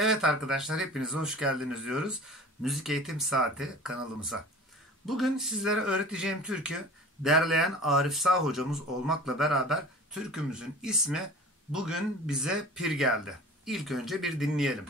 Evet arkadaşlar hepiniz hoş geldiniz diyoruz. Müzik Eğitim Saati kanalımıza. Bugün sizlere öğreteceğim türkü derleyen Arif Sağ hocamız olmakla beraber türkümüzün ismi bugün bize pir geldi. İlk önce bir dinleyelim.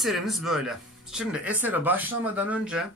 Eserimiz böyle. Şimdi esere başlamadan önce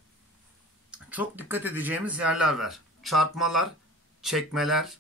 çok dikkat edeceğimiz yerler var. Çarpmalar, çekmeler,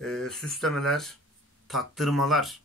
e, süslemeler, taktırmalar.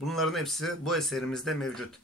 Bunların hepsi bu eserimizde mevcut.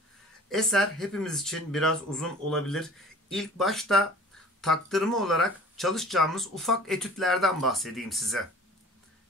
Eser hepimiz için biraz uzun olabilir. İlk başta taktırma olarak çalışacağımız ufak etütlerden bahsedeyim size.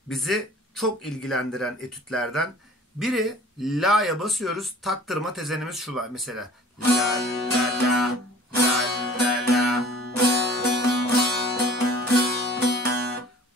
Bizi çok ilgilendiren etütlerden biri la'ya basıyoruz. Taktırma tezenimiz şu var mesela. La la la la la la.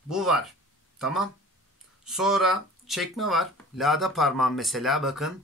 Bu var. Tamam. Sonra çekme var. La'da parmağım mesela bakın.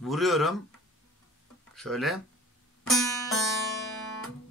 Vuruyorum. Şöyle.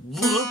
Vurup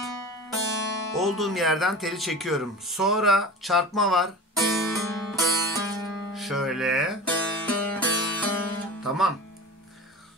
olduğum yerden teli çekiyorum. Sonra çarpma var. Şöyle. Tamam.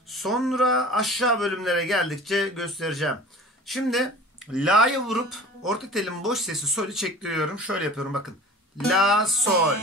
Sonra aşağı bölümlere geldikçe göstereceğim. Şimdi la'ya vurup orta telin boş sesi sol'i çektiriyorum. Şöyle yapıyorum bakın. La sol.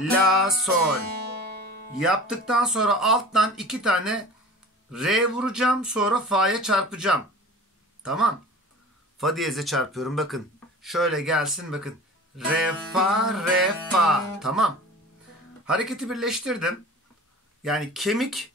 La sol. Yaptıktan sonra alttan iki tane re vuracağım. Sonra fa'ya çarpacağım. Tamam. Fa diyeze çarpıyorum bakın. Şöyle gelsin bakın. Re fa re fa. Tamam. Hareketi birleştirdim. Yani kemik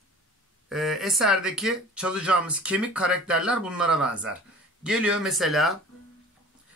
e, eserdeki çalacağımız kemik karakterler bunlara benzer. Geliyor mesela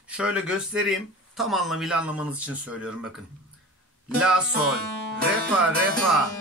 şöyle göstereyim. Tam anlamıyla anlamanız için söylüyorum bakın. La sol, re fa re fa,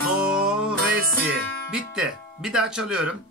do re si. Bitti. Bir daha çalıyorum.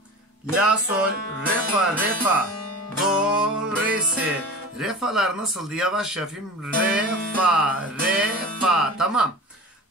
La sol, re fa re fa, do re si. Re fa'lar nasıldı? Yavaş yapayım. Re fa, re fa. Tamam.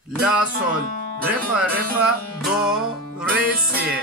La sol, re fa re fa, do re si.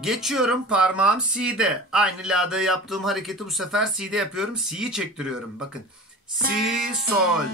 Geçiyorum parmağım si'de. Aynı la'da yaptığım hareketi bu sefer si'de yapıyorum. Si'yi çektiriyorum. Bakın. Si sol.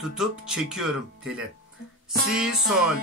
Tutup çekiyorum teli. Si sol.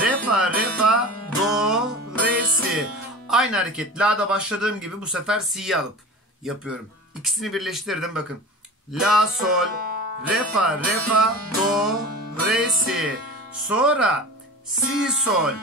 Re fa re fa do re si. Aynı hareket. La'da başladığım gibi bu sefer si'yi alıp yapıyorum. İkisini birleştirdim bakın. La sol. Re fa re fa do re si. Sonra si sol.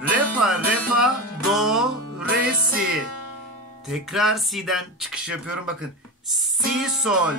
Re fa re fa do re si. Tekrar si'den çıkış yapıyorum bakın. Si sol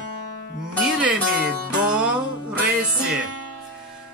mi re mi do re si.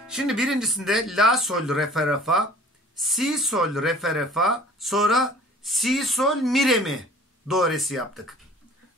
Şimdi birincisinde la sol re fa re fa, si sol re fa re fa, sonra si sol mi re mi do re si yaptık.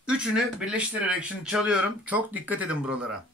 Üçünü birleştirerek şimdi çalıyorum. Çok dikkat edin buralara.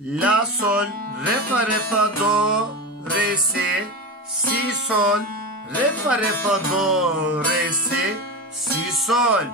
La sol re fa re fa do re si, si sol re fa re fa do re si, si sol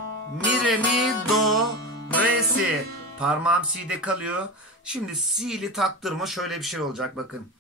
mi re mi do re si. Parmağım si'de kalıyor. Şimdi si'li taktırma şöyle bir şey olacak bakın.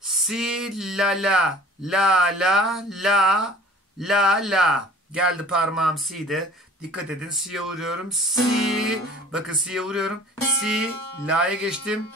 Si la la la la la la la geldi parmağım si'de. Dikkat edin si'ye vuruyorum. Si bakın si'ye vuruyorum. Si la'ya geçtim.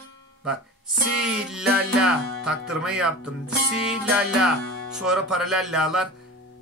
Si la la taktırmayı yaptım. Si la la sonra paralel la'lar.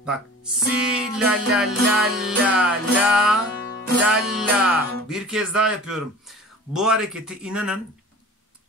Bak si la la la la la la la bir kez daha yapıyorum. Bu hareketi inanın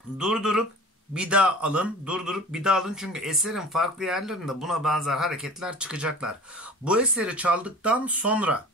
durdurup bir daha alın, durdurup bir daha alın. Çünkü eserin farklı yerlerinde buna benzer hareketler çıkacaklar. Bu eseri çaldıktan sonra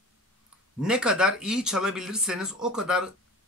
ne kadar iyi çalabilirseniz o kadar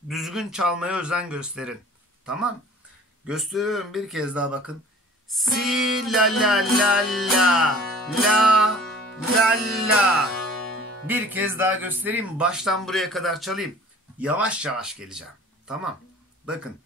düzgün çalmaya özen gösterin. Tamam? Gösteriyorum bir kez daha bakın. Si la la la la la la la. Bir kez daha göstereyim. Baştan buraya kadar çalayım. Yavaş yavaş geleceğim. Tamam. Bakın.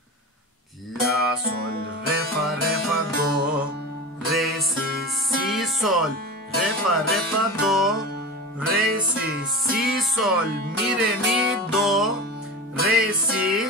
La sol re fa re fa do re si si sol re fa re fa do re si si sol mi re mi do re si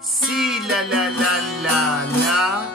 si la la la la la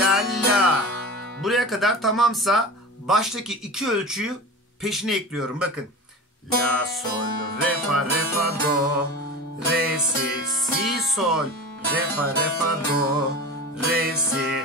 la la buraya kadar tamamsa baştaki iki ölçüyü peşine ekliyorum bakın la sol re fa re fa do re si si sol re fa re fa do re si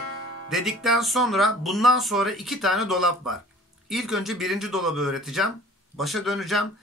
dedikten sonra bundan sonra iki tane dolap var. İlk önce birinci dolabı öğreteceğim. Başa döneceğim.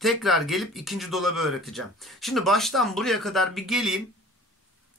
Tekrar gelip ikinci dolabı öğreteceğim. Şimdi baştan buraya kadar bir geleyim.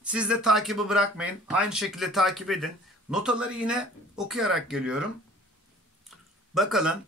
Siz de takibi bırakmayın. Aynı şekilde takip edin. Notaları yine okuyarak geliyorum. Bakalım.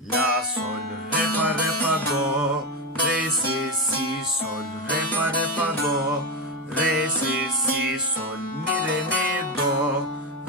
La sol re fa re fa do. Re si si sol. Re fa re fa do. Re si si sol. Mi re mi do.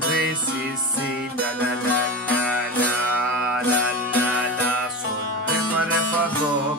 Re si si la la la la la la la la sol. Re fa re fa do.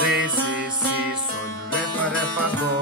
Re si si sol. Re fa re fa do.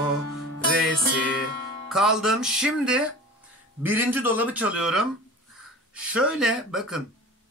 Re si kaldım şimdi birinci dolabı çalıyorum şöyle bakın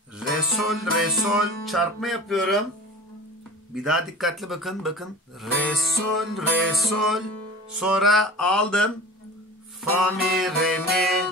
Re sol re sol çarpma yapıyorum. Bir daha dikkatli bakın bakın. Re sol re sol sonra aldım. Fa mi re mi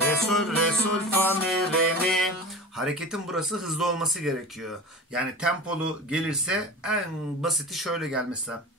re sol re sol fa mi re mi. Hareketin burası hızlı olması gerekiyor. Yani tempolu gelirse en basiti şöyle gelmesi lazım.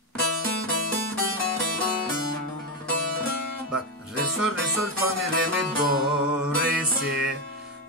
Sol re sol fa mi re mi do re si.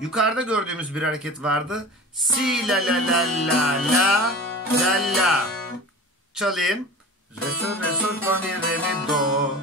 Yukarıda gördüğümüz bir hareket vardı. Si la la la la la la la. Çalayım. Re sol re sol fa mi re mi do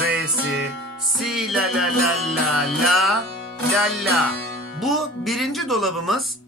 re si. Si la la la la la la la. Bu birinci dolabımız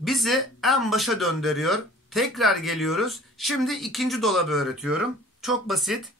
bizi en başa döndürüyor. Tekrar geliyoruz. Şimdi ikinci dolabı öğretiyorum. Çok basit.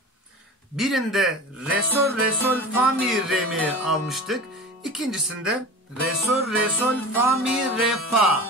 Birinde re sol re sol fa mi re mi almıştık. İkincisinde Re sol re sol fa mi re fa.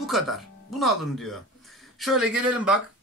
Bu kadar. Bunu alın diyor. Şöyle gelelim bak.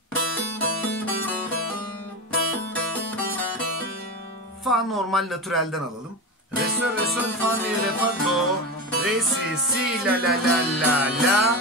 Fa normal natürelden alalım. Re sol re sol fa mi re fa do. Re si si la la la la la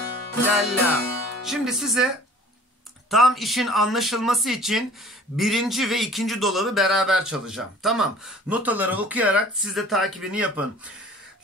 la la. Şimdi size tam işin anlaşılması için birinci ve ikinci dolabı beraber çalacağım. Tamam. Notaları okuyarak siz de takibini yapın.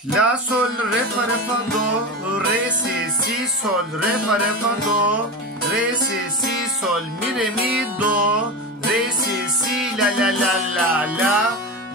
La sol re fa re fa do re si si sol re fa re fa do re si si sol mi re mi do re si si la la la la la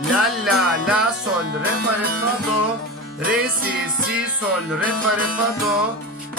la la la sol re fa re fa do re si si sol re fa re fa do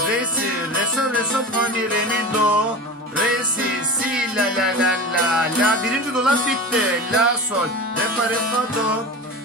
Re, si, re, sol, re, sol, fa, mi, re, mi, do. Re, si, si, la, la, la, la, la. Birinci dolap bitti. La, sol, re, fa, re, fa, do.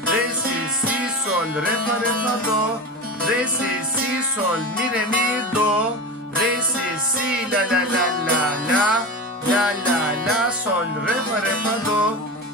Re, si, si, sol, re, fa, re, fa, do. Re, si, si, sol, mi, re, mi, do. Re, si, si, la, la, la, la, la. La, la, la, sol, re, fa, re, fa, do.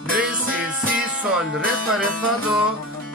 Re, si, si, sol, re, fa, re, fa, do.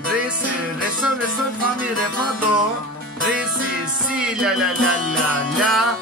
Re, si, re, sol, re, sol, fa, mi, re, fa, do. Re si si la la la la la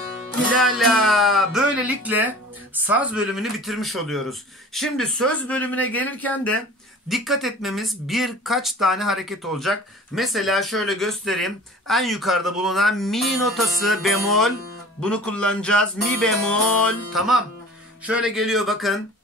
la la böylelikle saz bölümünü bitirmiş oluyoruz. Şimdi söz bölümüne gelirken de dikkat etmemiz birkaç tane hareket olacak. Mesela şöyle göstereyim. En yukarıda bulunan mi notası bemol. Bunu kullanacağız. Mi bemol. Tamam. Şöyle geliyor bakın.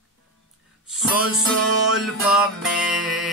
Sol sol fa mi.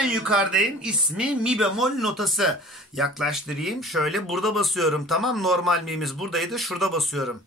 En yukarıdayım. İsmi mi bemol notası. Yaklaştırayım. Şöyle burada basıyorum. Tamam. Normal mi'miz buradaydı. Şurada basıyorum.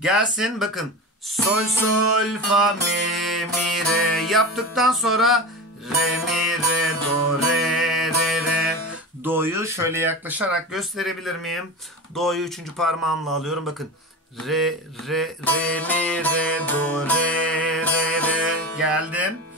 Gelsin bakın. Sol sol fa mi mi re yaptıktan sonra re mi re do re re re do'yu şöyle yaklaşarak gösterebilir miyim? Do'yu üçüncü parmağımla alıyorum bakın. Re re re mi re do re re re geldim.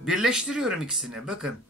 Birleştiriyorum ikisini bakın.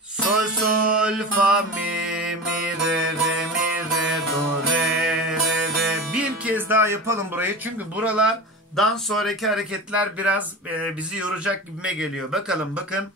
Sol sol fa mi mi re re mi re do re re re. Bir kez daha yapalım burayı çünkü buralardan sonraki hareketler biraz e, bizi yoracak gibime geliyor. Bakalım bakın.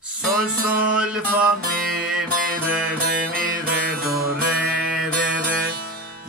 Sol sol fa mi mi re re mi re do re re re.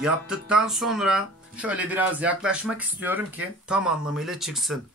Yaptıktan sonra şöyle biraz yaklaşmak istiyorum ki tam anlamıyla çıksın.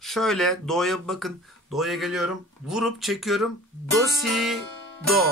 Şöyle do'ya bakın. Do'ya geliyorum. Vurup çekiyorum. Do si do.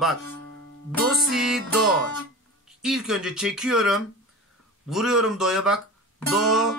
Bak. Do si do. İlk önce çekiyorum. Vuruyorum do'ya bak. Do.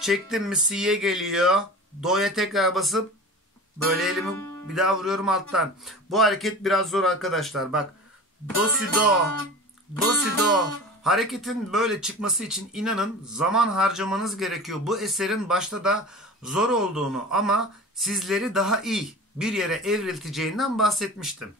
Çektim mi si'ye geliyor. Do'ya tekrar basıp böyle elimi bir daha vuruyorum alttan. Bu hareket biraz zor arkadaşlar. Bak. Do si do. Do si do. Hareketin böyle çıkması için inanın zaman harcamanız gerekiyor. Bu eserin başta da zor olduğunu ama sizleri daha iyi bir yere evrilteceğinden bahsetmiştim.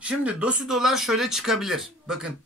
Şimdi do si dolar şöyle çıkabilir. Bakın.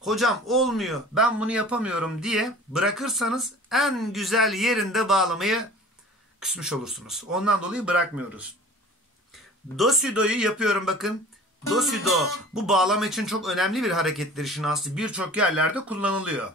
Hocam olmuyor ben bunu yapamıyorum diye bırakırsanız en güzel yerinde bağlamayı küsmüş olursunuz. Ondan dolayı bırakmıyoruz. Do si do'yu yapıyorum bakın. Do si do. Bu bağlama için çok önemli bir harekettir işin aslı. Birçok yerlerde kullanılıyor.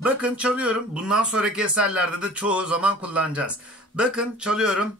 Bakın çalıyorum. Bundan sonraki eserlerde de çoğu zaman kullanacağız. Bakın çalıyorum.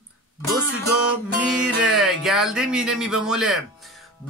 Do si do mi re. Geldim yine mi bemole.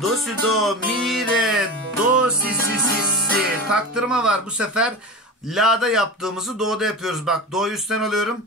Do si do mi re do si si si si. Taktırma var bu sefer. La'da yaptığımızı do'da yapıyoruz. Bak do üstten alıyorum.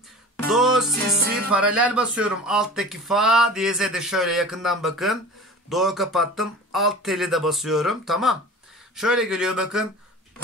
Do si si paralel basıyorum. Alttaki fa diyeze de şöyle yakından bakın. Do'yu kapattım. Alt teli de basıyorum. Tamam. Şöyle geliyor bakın.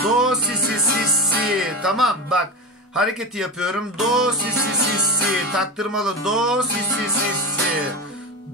Do si si si si. Tamam bak. Hareketi yapıyorum. Do si si si si. Taktırmalı. Do si si si si.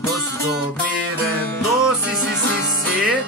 Do si do mi re. Do si si si si.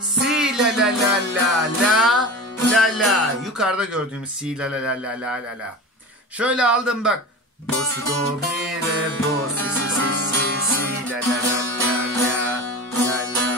Si la la la la la. La la. Yukarıda gördüğümüz si la la la la la la la. Şöyle aldım bak. Do si do mi re. Do si si si si. Si la la la la la. La la.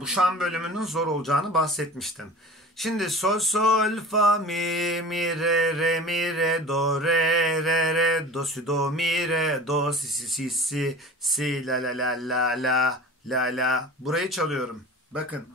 Bu şan bölümünün zor olacağını bahsetmiştim. Şimdi sol sol fa mi mi re re mi re do re re re do si do mi re do si si si si si la la la la la la la burayı çalıyorum. Bakın.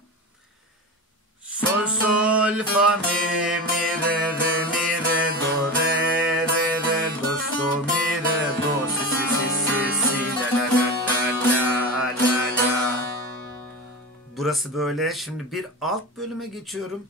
Sol sol fa mi mi re re mi re Burası böyle. Şimdi bir alt bölüme geçiyorum.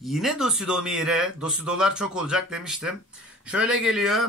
Yine do si do mi re. Do si dolar çok olacak demiştim. Şöyle geliyor.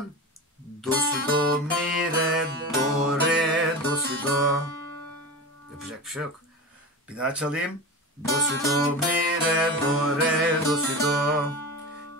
Do si do re do re do si do. Yapacak bir şey yok. Bir daha çalayım. Do si do mi re do re do si do.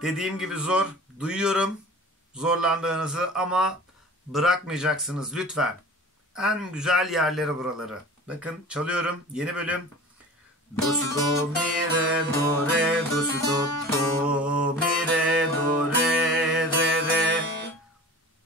Dediğim gibi zor. Duyuyorum zorlandığınızı ama bırakmayacaksınız lütfen. En güzel yerleri buraları. Bakın çalıyorum. Yeni bölüm. Do do mi re do re do do do mi re do re re re.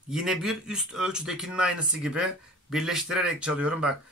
Yine bir üst ölçüdekinin aynısı gibi birleştirerek çalıyorum. Bak.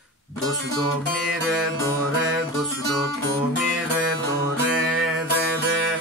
Do si do mi re do re do si do do mi re do re re re.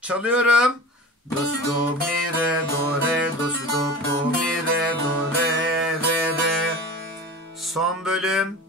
Çalıyorum. Do si do mi re do re do si do do mi re do re re re. Son bölüm.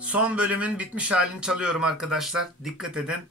Son bölümün bitmiş halini çalıyorum arkadaşlar. Dikkat edin.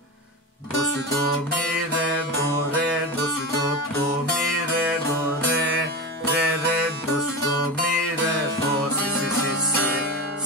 Do si do mi re do re do si do do mi re do re re re do si do mi re do si si si si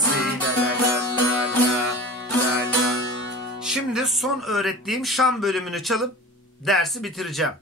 si la la la la la la la. Şimdi son öğrettiğim şan bölümünü çalıp dersi bitireceğim.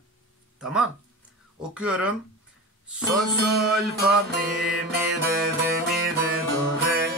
Tamam. Okuyorum. Sol sol fa mi mi re re mi re do re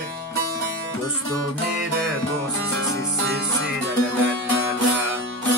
do mi re do si si si si si la la la la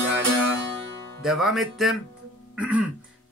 la la. Devam ettim.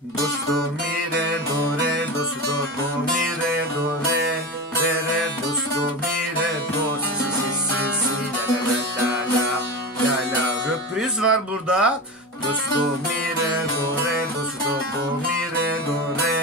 do do mi re do re do do mi Do mi re do re do si do do mi re do re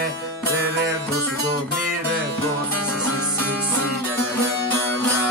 re re do si do mi re do si si si si la la la la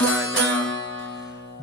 la la.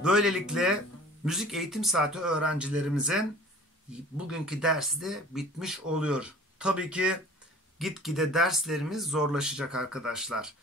Böylelikle müzik eğitim saati öğrencilerimizin bugünkü dersi de bitmiş oluyor. Tabii ki gitgide derslerimiz zorlaşacak arkadaşlar.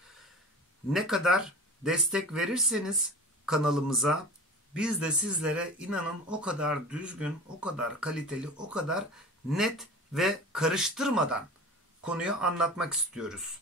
Ne kadar destek verirseniz kanalımıza biz de sizlere inanın o kadar düzgün, o kadar kaliteli, o kadar net ve karıştırmadan konuyu anlatmak istiyoruz.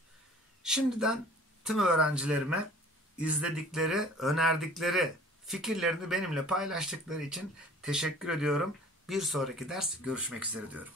Şimdiden tüm öğrencilerime izledikleri, önerdikleri fikirlerini benimle paylaştıkları için teşekkür ediyorum. Bir sonraki ders görüşmek üzere diyorum.